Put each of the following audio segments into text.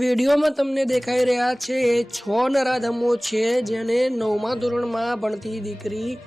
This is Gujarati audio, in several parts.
વિડીયોમાં તમને દેખાઈ રહ્યા છે, એ છ નરાધમો છે, જેને નવમા ધોરણમાં ભણતી દીકરી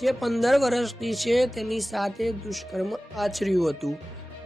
જે પંદર વર્ષની છે, તેની સાથે દુષ્કર્મ આચર્યું હતું.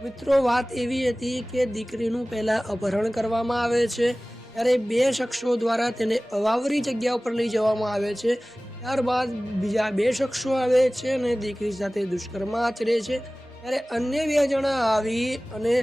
મિત્રો, વાત એવી હતી કે દીકરીનું પહેલાં અપહરણ કરવામાં આવે છે, ત્યારે બે શખ્સો દ્વારા તેને અવાવરી જગ્યા ઉપર લઈ જવામાં આવે છે. ત્યારબાદ બીજા બે શખ્સો આવે છે અને દીકરી સાથે દુષ્કર્મ આચરે છે. ત્યારે અન્ય બે જણા આવી અને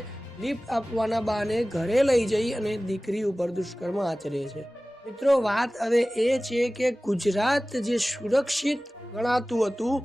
લિફ્ટ આપવાના બહાને ઘરે લઈ જઈ અને દીકરી ઉપર દુષ્કર્મ આચરે છે. મિત્રો, વાત હવે એ છે કે ગુજરાત જે સુરક્ષિત ગણાતું હતું,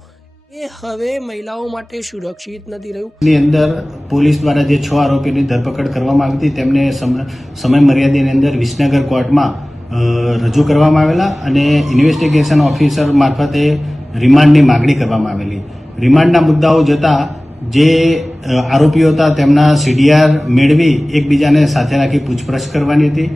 એ હવે મહિલાઓ માટે સુરક્ષિત નથી રહ્યું. ની અંદર પોલીસ દ્વારા જે છ આરોપીની ધરપકડ કરવામાં આવી હતી, તેમને સમય મર્યાદાની અંદર વિસનગર કોર્ટમાં રજૂ કરવામાં આવેલા અને ઇન્વેસ્ટિગેશન ઓફિસર મારફતે રિમાન્ડની માગણી કરવામાં આવેલી. રિમાન્ડના મુદ્દાઓ જતા જે આરોપીઓ હતા તેમના સીડીઆર મેળવી એકબીજાને સાથે રાખી પૂછપરછ કરવાની હતી.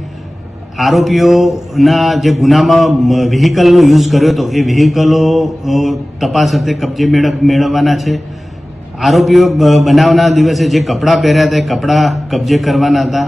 આરોપીઓના જે ગુનામાં વ્હીકલનો યુઝ કર્યો હતો, એ વ્હીકલો તપાસ અર્થે કબજે મેળવ મેળવવાના છે. આરોપીઓ બનાવના દિવસે જે કપડાં પહેર્યા હતા, એ કપડાં કબજે કરવાના હતા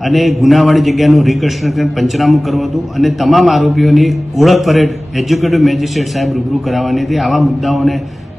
અને ગુનાવાળી જગ્યાનું રિકન્સ્ટ્રક્શન પંચનામું કરવું હતું અને તમામ આરોપીઓની ઓળખ પરેડ એજ્યુકેટિવ મેજિસ્ટ્રેટ સાહેબ રૂબરૂ કરાવવાની હતી. આવા મુદ્દાઓને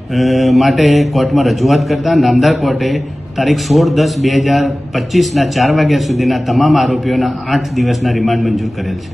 માટે કોર્ટમાં રજૂઆત કરતા નામદાર કોર્ટે તારીખ સોળ દસ બે હજાર પચીસના ચાર વાગ્યા સુધીના તમામ આરોપીઓના આઠ દિવસના રિમાન્ડ મંજૂર કરેલ છે.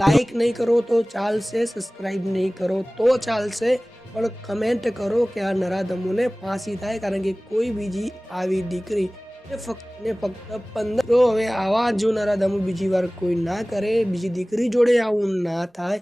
લાઈક નહીં કરો તો ચાલશે સબસ્ક્રાઇબ નહીં કરો તો ચાલશે, પણ કમેન્ટ કરો કે આ નરાધમોને ફાંસી થાય કારણ કે કોઈ બીજી આવી દીકરી એ ફક્ત ને ફક્ત પંદર હવે આવા જો નરાધમો બીજી વાર કોઈ ના કરે, બીજી દીકરી જોડે આવું ના થાય